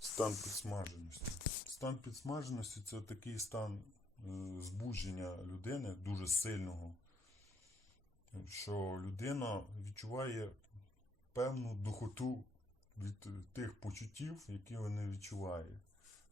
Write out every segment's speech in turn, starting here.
Стан підсмаженості. Стан підсмаженості це такий стан е, збудження людини дуже сильного, що людина відчуває певну духоту від тих почуттів, які вона відчуває.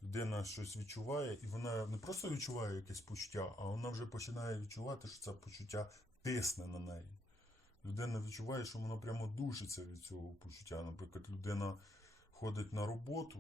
Людина щось відчуває, і вона не просто відчуває якесь почуття, а вона вже починає відчувати, що це почуття тисне на неї. Людина відчуває, що вона прямо душиться від цього почуття. Наприклад, людина ходить на роботу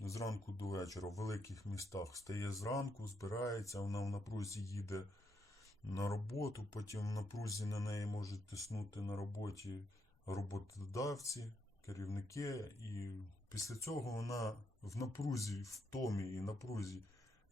зранку до вечора в великих містах, стає зранку, збирається, вона в напрузі їде на роботу, потім в напрузі на неї можуть тиснути на роботі роботодавці, керівники, і після цього вона в напрузі, в томі і напрузі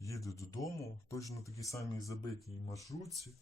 їде додому, точно такій самій забитій маршрутці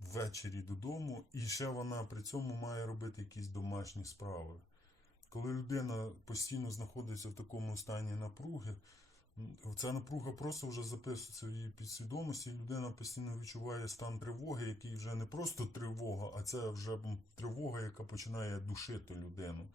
ввечері додому, і ще вона при цьому має робити якісь домашні справи. Коли людина постійно знаходиться в такому стані напруги, ця напруга просто вже записується в її підсвідомості, і людина постійно відчуває стан тривоги, який вже не просто тривога, а це вже тривога, яка починає душити людину.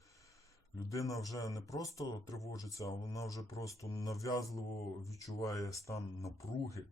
Людина вже не просто тривожиться, а вона вже просто нав'язливо відчуває стан напруги.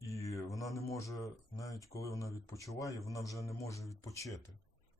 І вона не може, навіть коли вона відпочиває, вона вже не може відпочити.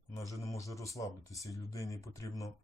Вона вже не може розслабитися. І людині потрібно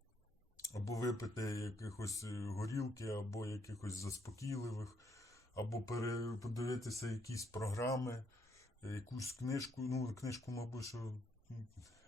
або випити якихось е, горілки, або якихось заспокійливих, або подивитися якісь програми, е, якусь книжку. Ну, книжку, мабуть, що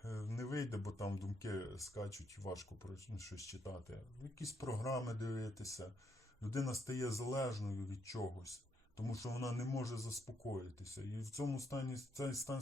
е, не вийде, бо там думки скачуть важко про щось читати. Якісь програми дивитися. Людина стає залежною від чогось тому що вона не може заспокоїтися. І в цьому стані цей стан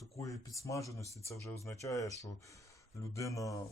такої підсмаженості це вже означає, що людина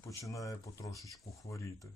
починає потрошечку хворіти.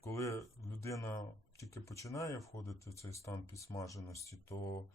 Коли людина тільки починає входити в цей стан підсмаженості, то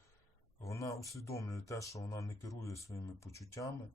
вона усвідомлює те, що вона не керує своїми почуттями.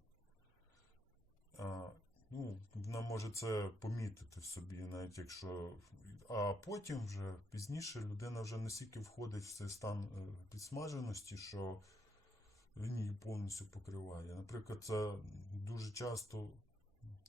А, ну, вона може це помітити в собі, навіть якщо. А потім вже пізніше людина вже настільки входить в цей стан е, підсмаженості, що він її повністю покриває. Наприклад, це дуже часто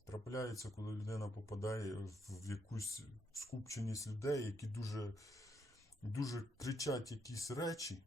трапляється, коли людина попадає в якусь скупченість людей, які дуже, дуже кричать якісь речі,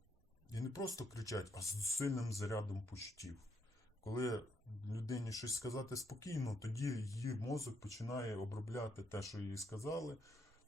і не просто кричать, а з сильним зарядом почуттів. Коли людині щось сказати спокійно, тоді її мозок починає обробляти те, що їй сказали,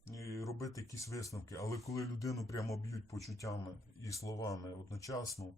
і робити якісь висновки. Але коли людину прямо б'ють почуттями і словами одночасно,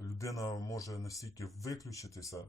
людина може настільки виключитися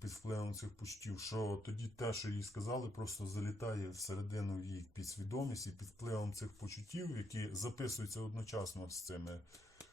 під впливом цих почуттів, що тоді те, що їй сказали, просто залітає всередину її підсвідомість і під впливом цих почуттів, які записуються одночасно з цими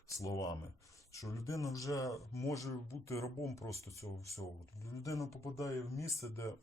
словами. Що людина вже може бути рабом просто цього всього. Людина попадає в місце, де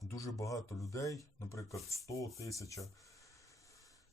дуже багато людей, наприклад, 100 тисяча,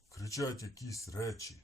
кричать якісь речі.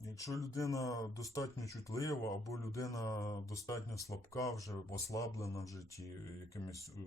Якщо людина достатньо чутлива, або людина достатньо слабка, вже ослаблена в житті, якимись е,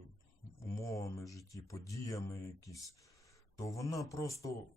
умовами в житті, подіями якісь, то вона просто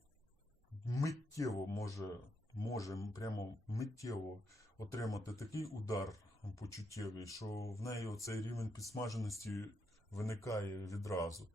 миттєво може, може прямо миттєво отримати такий удар почуттєвий, що в неї оцей рівень підсмаженості виникає відразу.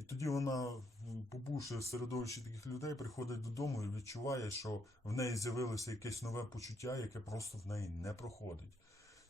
І тоді вона, побувши в середовищі таких людей, приходить додому і відчуває, що в неї з'явилося якесь нове почуття, яке просто в неї не проходить.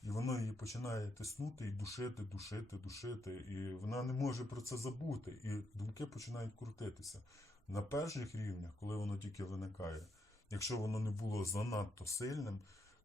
І воно її починає тиснути і душити, душити, душити. І вона не може про це забути. І думки починають крутитися. На перших рівнях, коли воно тільки виникає, якщо воно не було занадто сильним,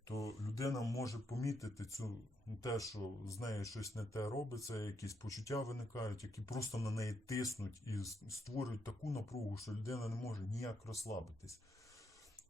то людина може помітити цю те, що з нею щось не те робиться, якісь почуття виникають, які просто на неї тиснуть і створюють таку напругу, що людина не може ніяк розслабитись.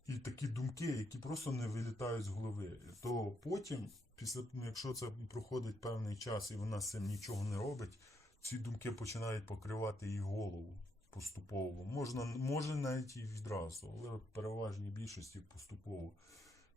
І такі думки, які просто не вилітають з голови. То потім, після ну, якщо це проходить певний час і вона з цим нічого не робить, ці думки починають покривати її голову поступово. Можна, може навіть і відразу, але переважній більшості поступово.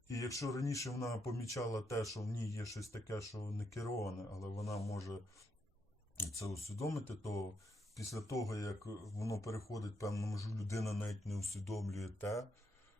І якщо раніше вона помічала те, що в ній є щось таке, що не кероване, але вона може це усвідомити, то після того, як воно переходить певну межу, людина навіть не усвідомлює те,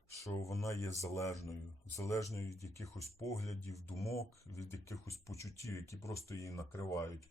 що вона є залежною, залежною від якихось поглядів, думок, від якихось почуттів, які просто її накривають.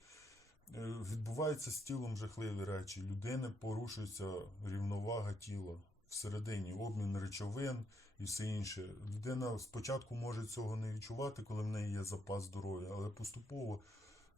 е, відбуваються з тілом жахливі речі. Людини порушується рівновага тіла всередині, обмін речовин і все інше. Людина спочатку може цього не відчувати, коли в неї є запас здоров'я, але поступово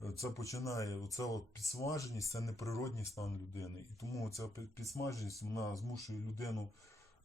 е, це починає, оця от підсмаженість це неприродній стан людини. І тому ця підсмаженість вона змушує людину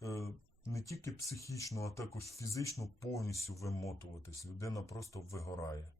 е, не тільки психічно, а також фізично повністю вимотуватись. Людина просто вигорає.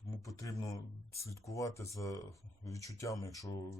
Тому потрібно слідкувати за відчуттями, якщо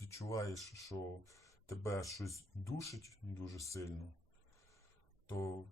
відчуваєш, що тебе щось душить дуже сильно, то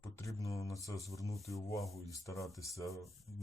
потрібно на це звернути увагу і старатися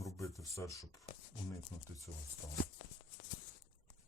робити все, щоб уникнути цього стану.